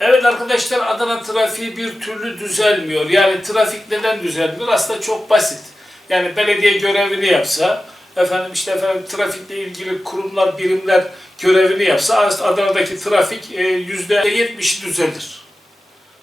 Evet arkadaşlar Adana trafiği bir türlü düzelmiyor. Yani trafik neden düzelmiyor? Aslında çok basit. Yani belediye görevini yapsa, efendim işte efendim trafikle ilgili kurumlar, birimler görevini yapsa Adana'daki trafik e, yüzde yetmiş düzelir.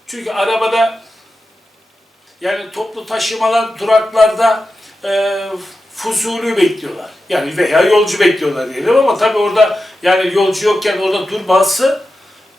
Çünkü arabada yani toplu taşımalar duraklarda e, fuzuli bekliyorlar. Yani veya yolcu bekliyorlar diyelim ama tabii orada yani yolcu yokken orada durması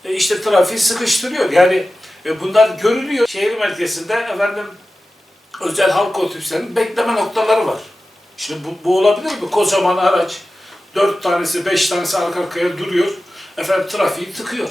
e, işte trafiği sıkıştırıyor. Yani e, bunlar görülüyor. Şehir merkezinde efendim özel halk otobüslerinin bekleme noktaları var. Şimdi bu, bu olabilir mi? Kocaman araç, dört tanesi, beş tanesi arka arkaya duruyor. Efendim trafiği tıkıyor.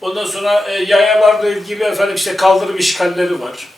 Ondan sonra e, yayalarla ilgili efendim işte kaldırım işgalleri var.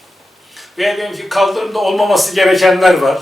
Veya diyelim ki kaldırımda olmaması gerekenler var.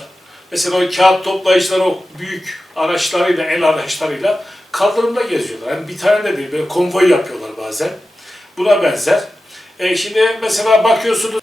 Mesela o kağıt toplayıcılar o büyük araçlarıyla, el araçlarıyla kaldırımda geziyorlar. Yani bir tane de değil, böyle konvoy yapıyorlar bazen. Buna benzer. E şimdi mesela bakıyorsunuz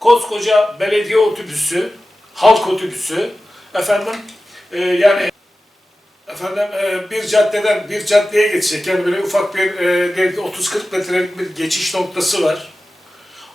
koskoca belediye otobüsü, halk otobüsü, efendim e, yani efendim e, bir caddeden bir caddeye geçecek. Yani böyle ufak bir e, diyelim ki 30-40 metrelik bir geçiş noktası var.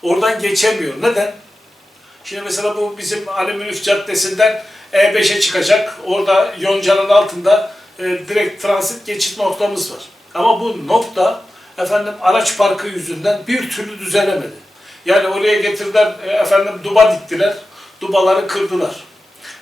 Oradan geçemiyor. Neden? Şimdi mesela bu bizim Ali Münif Caddesi'nden E5'e çıkacak. Orada Yonca'nın altında e, direkt transit geçit noktamız var. Ama bu nokta efendim araç parkı yüzünden bir türlü düzelemedi. Yani oraya getirdiler e, efendim duba diktiler. Dubaları kırdılar.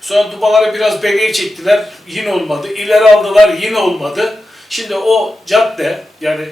Sonra dubaları biraz beriye çektiler. Yine olmadı. İleri aldılar. Yine olmadı. Şimdi o cadde yani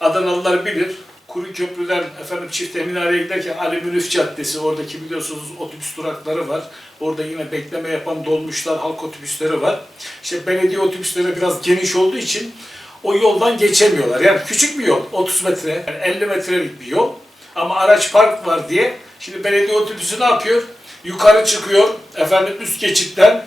Adanalılar bilir. Kuru Köprü'den efendim Çifte Minare'ye giderken Ali Münif Caddesi oradaki biliyorsunuz otobüs durakları var. Orada yine bekleme yapan dolmuşlar, halk otobüsleri var. İşte belediye otobüsleri biraz geniş olduğu için o yoldan geçemiyorlar. Yani küçük bir yol, 30 metre, yani 50 metrelik bir yol. Ama araç park var diye şimdi belediye otobüsü ne yapıyor? Yukarı çıkıyor, efendim üst geçitten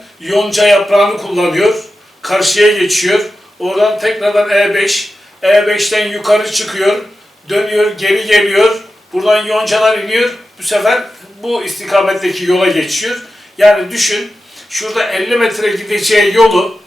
yonca yaprağını kullanıyor, karşıya geçiyor. Oradan tekrardan E5, E5'ten yukarı çıkıyor, dönüyor, geri geliyor. Buradan yoncalar iniyor. Bu sefer bu istikametteki yola geçiyor. Yani düşün, şurada 50 metre gideceği yolu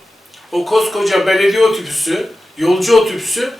o koskoca belediye otobüsü, yolcu otobüsü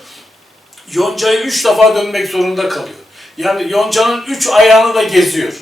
yoncayı üç defa dönmek zorunda kalıyor. Yani yoncanın üç ayağını da geziyor.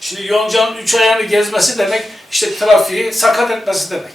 Şimdi yoncanın üç ayağını gezmesi demek işte trafiği sakat etmesi demek.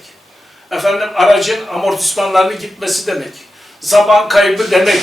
Efendim aracın amortismanlarını gitmesi demek. Zaman kaybı demek.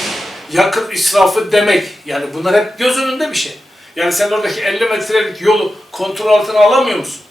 Yakıt israfı demek. Yani bunlar hep göz önünde bir şey. Yani sen oradaki 50 metrelik yolu kontrol altına alamıyor musun?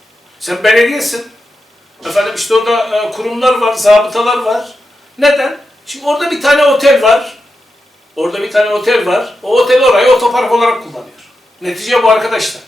Sen belediyesin. Efendim işte orada e, kurumlar var, zabıtalar var. Neden? Şimdi orada bir tane otel var. Orada bir tane otel var. O otel orayı otopark olarak kullanıyor. Netice bu arkadaşlar.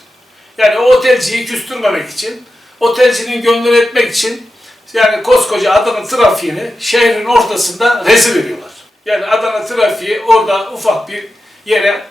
Yani o otelciyi küstürmemek için, otelcinin gönlünü etmek için yani koskoca Adana trafiğini şehrin ortasında rezil ediyorlar. Yani Adana trafiği orada ufak bir yere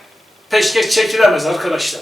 peşkeş çekilemez arkadaşlar.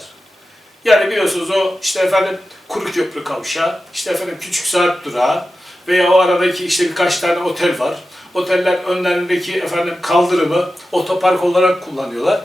Yani biliyorsunuz o işte efendim kuru köprü kavşağı, işte efendim küçük saat durağı veya o aradaki işte birkaç tane otel var. Oteller önlerindeki efendim kaldırımı otopark olarak kullanıyorlar.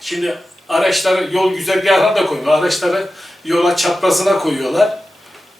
Şimdi araçları yol güzergahına da koyuyorlar. Araçları yola çaprazına koyuyorlar.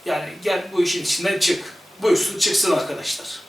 Yani gel bu işin içinden çık. Buyursun çıksın arkadaşlar.